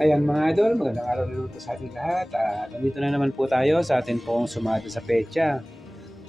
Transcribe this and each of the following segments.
Ayan mga idol, magandang araw na po sa ating lahat. At nandito na naman po tayo sa ating pong sumada sa pecha.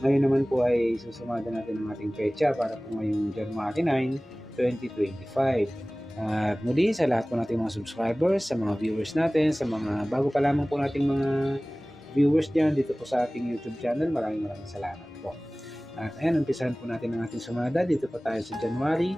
Ngayon naman po ay susumada natin ang ating pecha para po ngayong January 9, 2025. At muli sa lahat po nating mga subscribers, sa mga viewers natin, sa mga bago pa lamang po nating mga viewers dyan dito po sa ating YouTube channel, maraming maraming salamat po. At ayan, umpisahan po natin ang ating sumada. Dito po tayo sa January.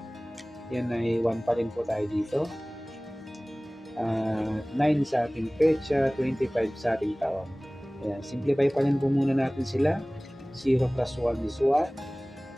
Yan ay 1 pa rin po tayo dito. Ah, 9 sa ating pecha, 25 sa ating taon. Ayan, simplify pa rin po muna natin sila. 0 plus 1 is 1,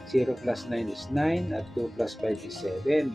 0 plus 9 is 9, at 2 plus 5 is 7.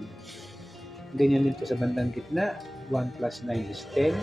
Ganyan din po sa bandang gitna, 1 plus 9 is 10,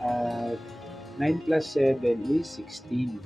at 9 plus 7 is 16.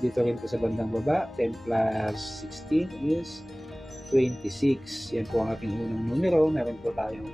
Dito rin po sa bandang baba, 10 plus 16 is 26. Yan po ang ating unang numero. Meron po tayong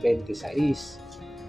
26.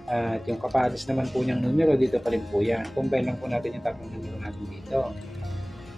At yung kapares naman po niyang numero, dito pa rin po yan. Combine lang po natin yung tatlong numero natin dito.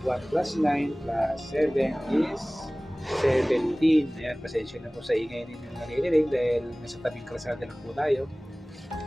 1 plus 9 plus 7 is 17. Ayan, pasensya na po sa ingay ninyo naririnig dahil nasa tabing kalsada lang po tayo.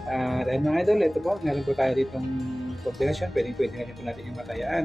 At ayun mga idol, ito po, meron po tayo ditong kombinasyon. Pwede pwede na rin po natin yung matayaan.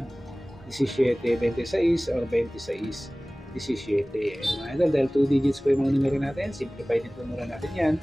17, 26 or 26, 17. Ayun mga idol, dahil 2 digits po yung mga numero natin, simplify din po muna natin yan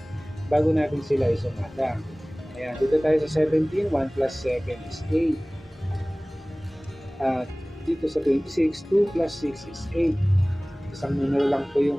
bago natin sila isumada. Ayan, dito tayo sa 17, 1 plus 7 is 8. At dito sa 26, 2 plus 6 is 8. Isang numero lang po yung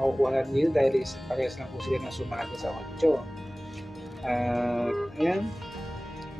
makukuha niyo dahil is, parehas lang po sila ng sumada sa 8. At ayan,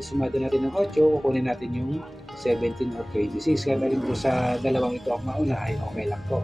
isumada natin ng 8, kukunin natin yung 17 or 26. Kaya rin po sa dalawang ito ang mauna ay okay lang po.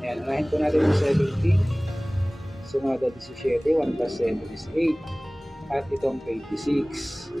Ayan, unahin po natin yung 17. Sumada 17, 1 plus 7 is 8. At itong 26.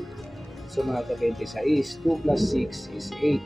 Sumada 26, 2 plus 6 is 8.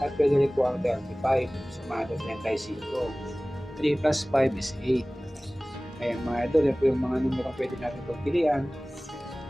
At pwede rin po ang 35. Sumada 35. 3 plus 5 is 8. Ayan mga idol, yan po yung mga numero pwede natin pagpilian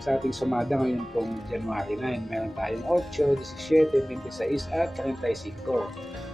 sa ating sumada ngayon pong January 9. Meron tayong 8, 17, 26 at 35.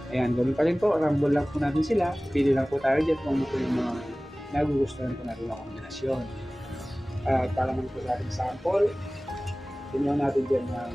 Ayan, ganun pa rin po. Rumble lang po natin sila. Pili lang po tayo dyan kung ano po yung mga nagugustuhan natin na kombinasyon. At para naman po sa ating sample, tingnan natin dyan ng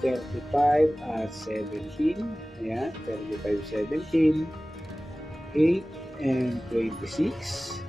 35 at 17. Ayan, 35, 17. 8 and 26.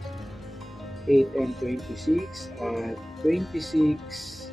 8 and 26 at 26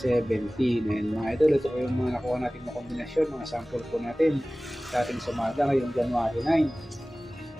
17 and mga idol ito yung mga nakuha natin na kombinasyon mga sample po natin sa ating sumada ngayong January 9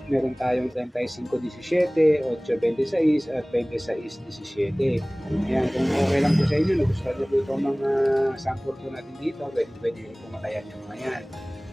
meron tayong 35-17 8-26 at 26-17 ayan kung okay lang po sa inyo nagustuhan nyo po itong mga sample po natin dito pwede pwede rin pumatayan yung mga yan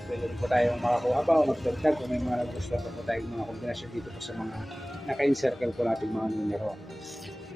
pwede rin po tayong makakuha pa o magdagdag kung may mga nagustuhan pa po tayong mga kombinasyon dito po sa mga naka-encircle po natin mga numero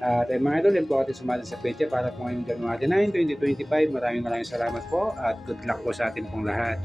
at uh, mga idol, yan po ating sumali sa pecha para po ngayong January 9, 2025. Maraming maraming salamat po at good luck po sa atin pong lahat.